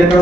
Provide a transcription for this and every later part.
ఎక్కడ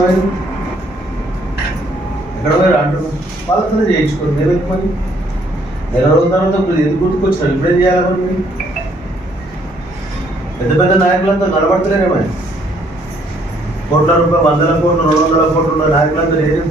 ఎక్కడ పోయారు అంటున్నారు వాళ్ళతోనే చేయించుకోండి. మీరు ఎందుకు మరి నెల రోజుల తర్వాత ఇప్పుడు ఎందుకు గుర్తుకొచ్చారు ఇప్పుడేం చేయాలి మరి? మీరు? పెద్ద పెద్ద నాయకులంతా నిలబడతలేరే మరి. కోట్ల రూపాయలు వందల కోట్లు రెండు వందల కోట్లు ఉన్న నాయకులంతా లేదు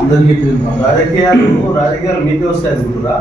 అందరికీ. రాజకీయాలు రాజకీయాలు మీకే వస్తాయి అనుకుంటురా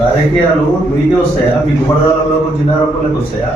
రాజకీయాలు మీకే వస్తాయా? మీ గుమ్మడిదారులకు చిన్నారప్పులకు వస్తాయా?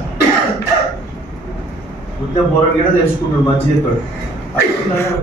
నృత్యం పోరాడు కూడా తెలుసుకుంటాడు మంచి చెప్పాడు.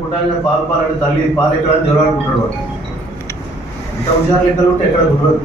పుట్టాలని పాలు పాలని తల్లి పాలు ఎక్కడ అని వాడు. ఇంత హుషారు లెక్కలు ఉంటే ఎక్కడ కుదరదు.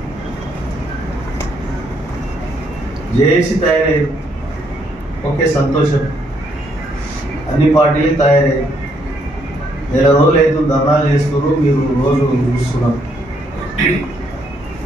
జేఏసీ తయారయ్యారు. ఓకే సంతోషం. అన్ని పార్టీలు తయారయ్యాయి నెల రోజులు అయితే ధర్నాలు చేస్తున్నారు మీరు రోజు చూస్తున్నారు.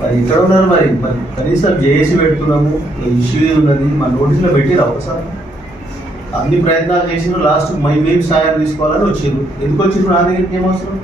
మరి ఇక్కడ ఉన్నారు మరి. మరి కనీసం జేఏసీ పెడుతున్నాము ఇష్యూ ఉన్నది మా నోటీసులో పెట్టిరా ఒకసారి అన్ని ప్రయత్నాలు చేసిన లాస్ట్ మై మేము సాయం తీసుకోవాలని వచ్చిండ్రు ఎందుకు వచ్చిండ్రు నా దగ్గరికి ఏమవసరం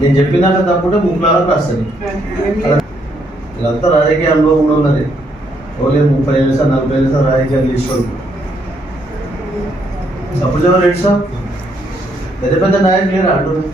నేను చెప్పినాక తప్పుంటే ముక్కులాలకు రాస్తాను. వీళ్ళంతా రాజకీయ అనుభవం కూడా ఉన్నది. ఓలే ముప్పై ఏళ్ళు సార్ నలభై ఏళ్ళు సార్ రాజకీయాలు చేసేవాళ్ళు. Suppose Reddy sir? పెద్ద పెద్ద నాయకులు లేరా అంటున్నారు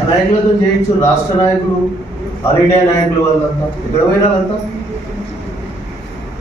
నాయకులతో చేయించు రాష్ట్ర నాయకులు ఆల్ నాయకులు వాళ్ళంతా. ఎక్కడ పోయినా అంతా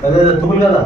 అదే తుమ్ములు కదా?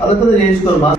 వాళ్ళతో చేయించుకోరు మా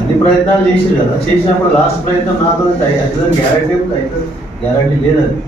అన్ని ప్రయత్నాలు చేసారు కదా. చేసినప్పుడు లాస్ట్ ప్రయత్నం నాతో అవుతుందని గ్యారంటీ ఉంది అవుతుంది గ్యారంటీ లేదని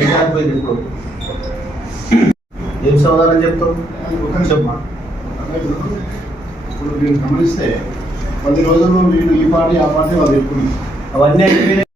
చేయకపోయింది ఇప్పుడు ఏం సమాధానం చెప్తావు? చెప్పమా ఇప్పుడు మీరు గమనిస్తే పది రోజుల్లో వీళ్ళు ఈ పార్టీ ఆ పార్టీ వాళ్ళు చెప్పుకున్నారు. అవన్నీ అయిపోయినాయి.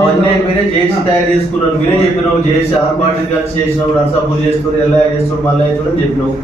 అవన్నీ అయిపోయినాయి. చేసి తయారు చేసుకున్నాను మీరే చెప్పినావు చేసి ఆరు పార్టీ కలిసి చేసినావు నర్సాపూర్ చేస్తున్నారు ఎలా చేస్తున్నారు మళ్ళీ అవుతున్నాడు అని చెప్పినావు.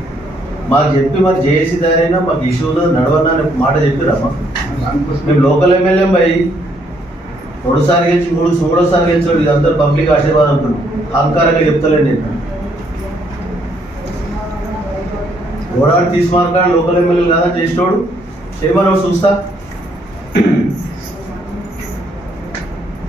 మాకు చెప్పి మరి చేసి తయారైనా మాకు ఇష్యూ ఉన్నది అనే మాట చెప్పిరా మేము లోకల్ ఎమ్మెల్యే పోయి మూడుసారి గెలిచి మూడు మూడోసారి గెలిచాడు వీళ్ళందరూ పబ్లిక్ ఆశీర్వాదం అంటున్నాడు అహంకారంగా చెప్తలేండి నేను. ఓడాడు తీసుమార్కాడు లోకల్ ఎమ్మెల్యేలు కదా చేసినోడు. చేయమని చూస్తా.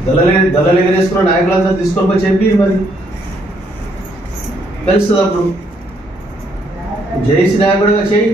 గల్లలే గల్లలు ఎగరేసుకున్న నాయకులంతా తీసుకొని పోయి చెప్పి మరి. తెలుస్తుంది అప్పుడు? జేసీ నాయకుడిగా చేయి?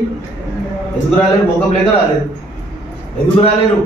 ఎందుకు రాలేరు? ముఖం లేక రాలేదు. ఎందుకు రాలేరు?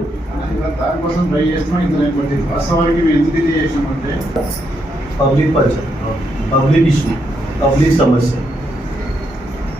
దానికోసం ట్రై చేస్తున్నాం ఇంత వాస్తవానికి మేము ఎందుకు పబ్లిక్ పబ్లిక్ ఇష్యూ పబ్లిక్ సమస్య.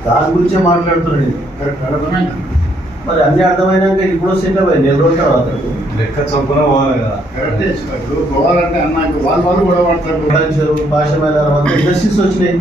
దాని గురించే మాట్లాడుతున్నాను నేను కరెక్ట్ అర్థమైంది? మరి అన్ని అర్థమైనాక ఇప్పుడు వస్తే పోయి నెల రోజుల తర్వాత. లెక్క చొప్పున పోవాలి కదా. పోవాలంటే అన్నాక వాళ్ళు వాళ్ళు కూడా చెరువు భాష మీద ఇండస్ట్రీస్ వచ్చినాయి.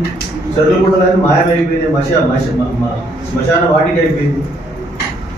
చెరువులు కూడా మాయమైపోయినాయి. మష మష శ్మశాన వాటికి అయిపోయింది.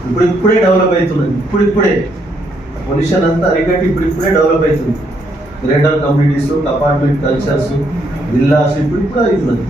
ఇప్పుడు ఇప్పుడే డెవలప్ అవుతున్నది ఇప్పుడు ఇప్పుడే. పొల్యూషన్ అంతా అరికట్టి ఇప్పుడు ఇప్పుడే డెవలప్ అవుతుంది. Greater communities apartment cultures villas ఇప్పుడు ఇప్పుడు అవుతున్నది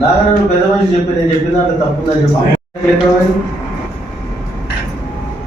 నాగా నన్ను పెద్ద మనిషి చెప్పి నేను చెప్పిన దాంట్లో తప్పుందని చెప్పి ఎక్కడ పోయారు?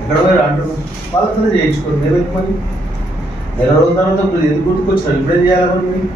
ఎక్కడ అంటున్నారు వాళ్ళతోనే చేయించుకోండి ఎందుకు మరి నెల రోజుల తర్వాత ఇప్పుడు ఎందుకు గుర్తుకొచ్చారు ఇప్పుడేం చేయాలి మరి మీరు?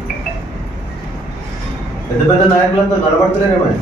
పెద్ద పెద్ద నాయకులంతా నిలబడతలేరే మరి?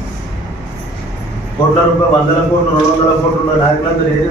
కోట్ల రూపాయలు వందల కోట్లు రెండు వందల కోట్లు ఉన్న నాయకులంతా లేదు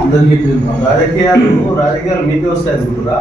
అందరికీ. రాజకీయాలు రాజకీయాలు మీకే వస్తాయి అనుకుంటురా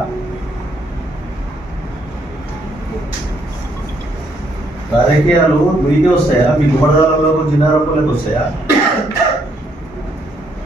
రాజకీయాలు మీకే వస్తాయా? మీ గుమ్మడిదారులకు చిన్నారప్పులకు వస్తాయా?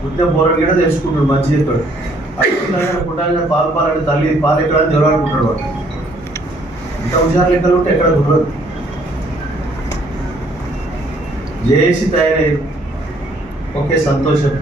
నృత్యం పోరాడు కూడా తెలుసుకుంటాడు మంచి చెప్పాడు. పుట్టాలని పాలు తల్లి పాలు ఎక్కడ అని జరగాడుకుంటాడు వాడు. ఇంత హుషారు లెక్కలు ఉంటే ఎక్కడ కుదరదు. జేఏసీ తయారయ్యారు. ఓకే సంతోషం.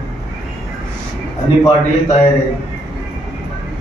అన్ని పార్టీలు తయారయ్యాయి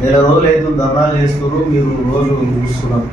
నెల రోజులు అవుతుంది ధర్నాలు చేస్తున్నారు మీరు రోజు చూస్తున్నారు.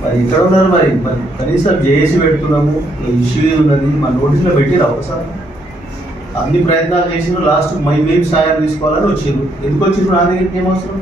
మరి ఇక్కడ ఉన్నారు మరి. మరి కనీసం జేఏసీ పెడుతున్నాము ఇష్యూ ఉన్నది మా నోటీసులో పెట్టిరా ఒకసారి అన్ని ప్రయత్నాలు చేసిన లాస్ట్ మై మేము సాయం తీసుకోవాలని వచ్చిండ్రు ఎందుకు వచ్చిండ్రు నా దగ్గరికి ఏమవసరం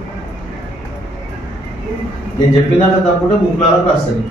నేను చెప్పినాక తప్పుంటే ముక్కులాలకు రాస్తాను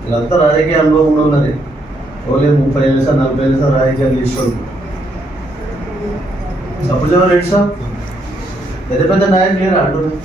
వీళ్ళంతా రాజకీయ అనుభవం ఉన్న ఉన్నది. ఓలే ముప్పై ఏళ్ళు సార్ నలభై ఏళ్ళు సార్ రాజకీయాలు చేసేవాళ్ళు. Suppose Reddy sir? పెద్ద పెద్ద నాయకులు లేరా అంటున్నారు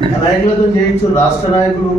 నాయకులతో చేయొచ్చు రాష్ట్ర నాయకులు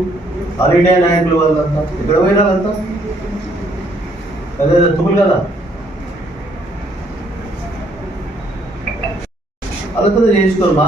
అరీడే నాయకులు వాళ్ళంతా. ఎక్కడ పోయినా వాళ్ళంతా? అదే తుమ్ములు కదా? వాళ్ళతో చేయించుకోరు. మా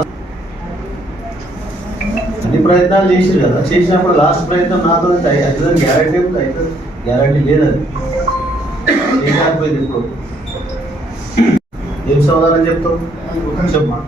అన్ని ప్రయత్నాలు చేసారు కదా. చేసినప్పుడు లాస్ట్ ప్రయత్నం నాతో అయితే గ్యారంటీ ఉంది? అయితే గ్యారంటీ లేదు అది. ఇప్పుడు. ఏం సమాధానం చెప్తావు? చెప్పమ్మా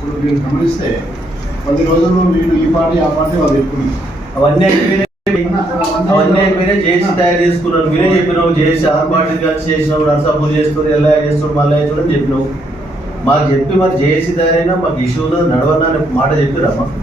ఇప్పుడు మీరు గమనిస్తే పది రోజుల్లో వీళ్ళు ఈ పార్టీ ఆ పార్టీ వాళ్ళు ఎక్కువ అవన్నీ అవన్నీ అయిపోయినాయి. జేసీ తయారు చేసుకున్నారు. మీరే చెప్పినావు జేసీ ఆరు పార్టీలు కలిసి చేసినావు నర్సాపూర్ చేస్తున్నారు ఎలా చేస్తున్నారు మళ్ళీ చేస్తున్నారు అని చెప్పినావు. మాకు చెప్పి మరి జేసీ తయారైనా మాకు ఇష్యూ ఉన్నది నడవన్నా అనే మాట చెప్పిరా మాకు.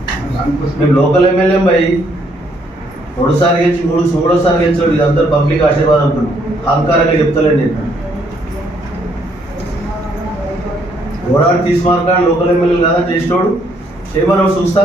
మేము లోకల్ ఎమ్మెల్యే పోయి రెండుసార్లు గెలిచి మూడు మూడోసారి గెలిచాడు ఇదంతా పబ్లిక్ ఆశీర్వాదం అంటున్నాడు అహంకారంగా చెప్తలేను నేను. ఓడాడు తీసి మార్కాడు లోకల్ ఎమ్మెల్యేలు కదా? చేసినోడు చేయమని చూస్తా.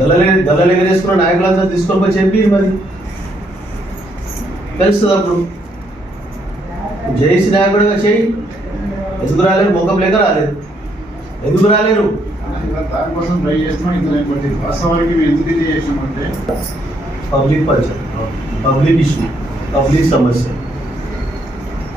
గల్లలు ఎగరేసుకున్న నాయకులంతా తీసుకొని పోయి చెప్పి మరి. తెలుస్తుంది అప్పుడు. జేసీ నాయకుడిగా చేయి. ఎందుకు రాలేరు ముఖం లేక రాలేదు. ఎందుకు రాలేరు? దానికోసం ట్రై చేస్తున్నాం ఇంత నేను పట్టింది వాస్తవానికి మేము ఎందుకు ఇది చేసినామంటే public panchayat public issue public సమస్య.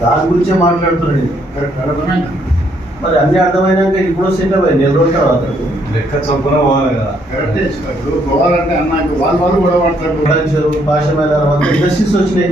దాని గురించే మాట్లాడుతున్నాను నేను. కరెక్ట్ అర్థమైంది? మరి అన్ని అర్థమైనాక ఇప్పుడు వస్తే పోయి నెల రోజుల తర్వాత. లెక్క చొప్పున పోవాలి కదా. కరెక్టే ఇప్పుడు పోవాలంటే అన్నాక వాళ్ళు కూడా భాష మీద ఇండస్ట్రీస్ వచ్చినాయి.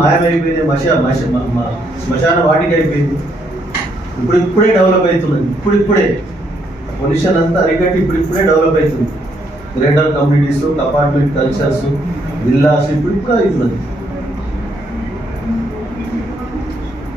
మాయమైపోయినాయి మష మష శ్మశాన వాటికి అయిపోయింది. ఇప్పుడు ఇప్పుడే డెవలప్ అవుతున్నది ఇప్పుడు ఇప్పుడే. పొల్యూషన్ అంతా అరికట్టి ఇప్పుడు ఇప్పుడే డెవలప్ అవుతుంది. Greater communities apartment cultures villas ఇప్పుడు ఇప్పుడు అవుతున్నది.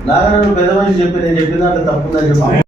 నాగా పెద్ద మనిషి చెప్పి నేను చెప్పిన దాంట్లో తప్పుందని చెప్పి